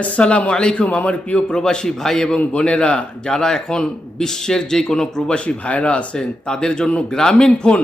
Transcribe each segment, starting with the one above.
আসসালামু আলাইকুম, আমার প্রিয় প্রবাসী ভাই এবং বোনেরা, যারা এখন বিশ্বের যে কোনো প্রবাসী ভাইরা আছেন, তাদের জন্য গ্রামীণ ফোন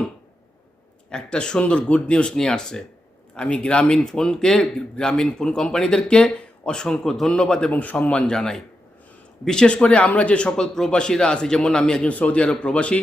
একটা সুন্দর গুড নিউজ নিয়ে আসছে। আমি গ্রামীণ ফোনকে, গ্রামীণ ফোন কোম্পানিদেরকে অসংখ্য ধন্যবাদ এবং সম্মান জানাই। বিশেষ করে আমরা যে সকল প্রবাসীরা আছি, যেমন আমি একজন সৌদি আরব প্রবাসী,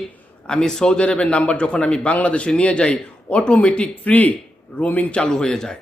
আমি সৌদি আরবের নাম্বার যখন আমি বাংলাদেশে নিয়ে যাই অটোমেটিক ফ্রি রোমিং চালু হয়ে যায়।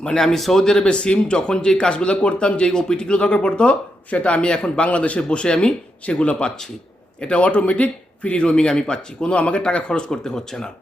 মানে আমি সৌদি আরবে সিম যখন যেই কাজগুলো করতাম, যেই ওপিটিগুলো দরকার পড়তো, সেটা আমি এখন বাংলাদেশে বসে আমি সেগুলো পাচ্ছি। এটা অটোমেটিক ফ্রি রোমিং আমি পাচ্ছি। কোনো আমাকে টাকা খরচ করতে হচ্ছে না।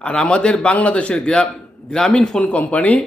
আর আমাদের বাংলাদেশের গ্রা- গ্রামীণ ফোন কোম্পানি,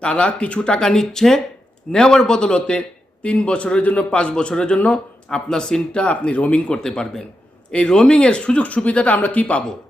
তারা কিছু টাকা নিচ্ছে, নেওয়ার বদলতে তিন বছরের জন্য, পাঁচ বছরের জন্য আপনার সিমটা আপনি রোমিং করতে পারবেন। এই রোমিংয়ের সুযোগ সুবিধাটা আমরা কি পাবো?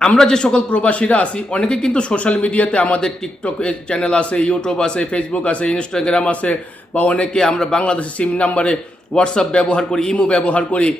আমরা যে সকল প্রবাসীরা আছি, অনেকে কিন্তু সোশ্যাল মিডিয়াতে আমাদের টিকটক চ্যানেল আছে ইউটিউব আছে ফেসবুক আছে ইনস্টাগ্রাম আছে, বা অনেকে আমরা বাংলাদেশের সিম নাম্বারে হোয়াটসঅ্যাপ ব্যবহার করি ইমো ব্যবহার করি।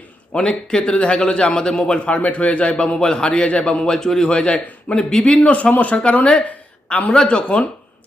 অনেক ক্ষেত্রে দেখা গেল যে আমাদের মোবাইল ফার্মেট হয়ে যায়, বা মোবাইল হারিয়ে যায়, বা মোবাইল চুরি হয়ে যায়। মানে বিভিন্ন সমস্যার কারণে আমরা যখন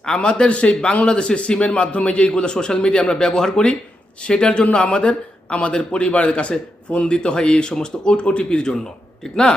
আমাদের সেই বাংলাদেশের সিমের মাধ্যমে যেইগুলো সোশ্যাল মিডিয়া আমরা ব্যবহার করি, সেটার জন্য আমাদের আমাদের পরিবারের কাছে ফোন দিতে হয় এই সমস্ত ওটিপির জন্য। ঠিক না?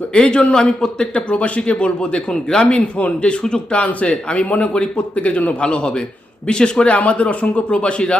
তো এই জন্য আমি প্রত্যেকটা প্রবাসীকে বলব, দেখুন, গ্রামীণ ফোন যে সুযোগটা আনছে, আমি মনে করি প্রত্যেকের জন্য ভালো হবে। বিশেষ করে আমাদের অসংখ্য প্রবাসীরা,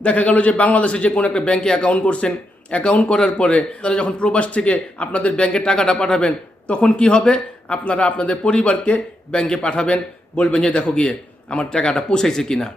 দেখা গেল যে বাংলাদেশে যে কোনো একটা ব্যাংকে অ্যাকাউন্ট করছেন, অ্যাকাউন্ট করার পরে তারা যখন প্রবাস থেকে আপনাদের ব্যাংকে টাকাটা পাঠাবেন, তখন কি হবে? আপনারা আপনাদের পরিবারকে ব্যাংকে পাঠাবেন, বলবেন যে, দেখো গিয়ে, আমার টাকাটা পৌঁছাইছে কিনা?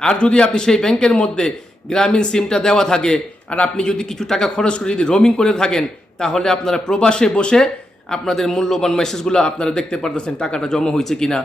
আর যদি আপনি সেই ব্যাংকের মধ্যে গ্রামীণ সিমটা দেওয়া থাকে, আর আপনি যদি কিছু টাকা খরচ করে যদি রোমিং করে থাকেন, তাহলে আপনারা প্রবাসে বসে আপনাদের মূল্যবান মেসেজগুলো আপনারা দেখতে পারতেছেন, টাকাটা জমা হয়েছে কিনা,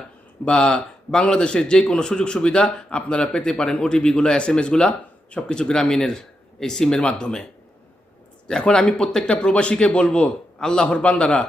বা বাংলাদেশের যে কোনো সুযোগ সুবিধা আপনারা পেতে পারেন ওটিপিগুলো এস এম এসগুলো সব কিছু গ্রামীণের এই সিমের মাধ্যমে। এখন আমি প্রত্যেকটা প্রবাসীকে বলব, আল্লাহর বান্দারা,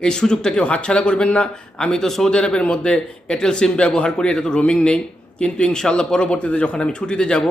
এই সুযোগটা কেউ হাতছাড়া করবেন না। আমি তো সৌদি আরবের মধ্যে এয়ারটেল সিম ব্যবহার করি, এটা তো রোমিং নেই। কিন্তু ইনশাল্লাহ পরবর্তীতে যখন আমি ছুটিতে যাব,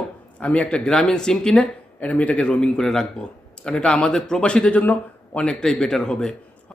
আমি একটা গ্রামীণ সিম কিনে, এটা আমি এটাকে রোমিং করে রাখব। কারণ এটা আমাদের প্রবাসীদের জন্য অনেকটাই বেটার হবে।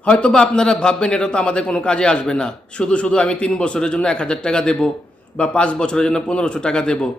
হয়তো বা আপনারা ভাববেন এটা তো আমাদের কোনো কাজে আসবে না। শুধু শুধু আমি তিন বছরের জন্য এক হাজার টাকা দেবো বা পাঁচ বছরের জন্য পনেরোশো টাকা দেবো।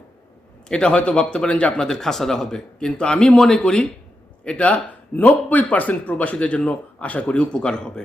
এটা হয়তো ভাবতে পারেন যে আপনাদের খাসাদা হবে। কিন্তু আমি মনে করি এটা নব্বই পার্সেন্ট প্রবাসীদের জন্য আশা করি উপকার হবে।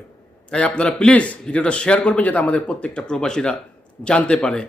তাই আপনারা প্লিজ ভিডিওটা শেয়ার করবেন যাতে আমাদের প্রত্যেকটা প্রবাসীরা জানতে পারে।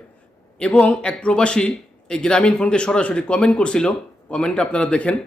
এবং এক প্রবাসী এই গ্রামীণ ফোনকে সরাসরি কমেন্ট করছিল। কমেন্টটা আপনারা দেখেন।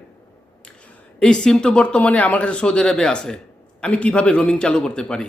এই সিম তো বর্তমানে আমার কাছে সৌদি আরবে আছে। আমি কীভাবে রোমিং চালু করতে পারি?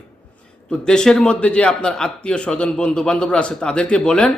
তো দেশের মধ্যে যে আপনার আত্মীয় স্বজন বন্ধু বান্ধবরা আছে, তাদেরকে বলেন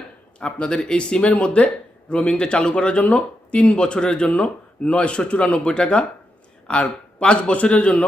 আপনাদের এই সিমের মধ্যে রোমিংটা চালু করার জন্য তিন বছরের জন্য নয়শো চুরানব্বই টাকা আর পাঁচ বছরের জন্য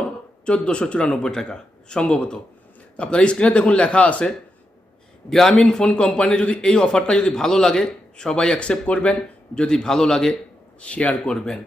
চোদ্দোশো চুরানব্বই টাকা, সম্ভবত। আপনার স্ক্রিনে দেখুন লেখা আছে, গ্রামীণ ফোন কোম্পানি যদি এই অফারটা যদি ভালো লাগে, সবাই অ্যাকসেপ্ট করবেন। যদি ভালো লাগে শেয়ার করবেন।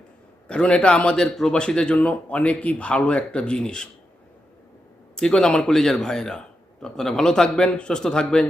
কারণ এটা আমাদের প্রবাসীদের জন্য অনেকই ভালো একটা জিনিস। আছে আমার কলেজের ভাইয়েরা। তো আপনারা ভালো থাকবেন, সুস্থ থাকবেন।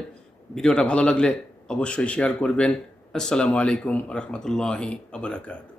ভিডিওটা ভালো লাগলে অবশ্যই শেয়ার করবেন। আসসালামু আলাইকুম রহমতুল্লাহি আবরাকাত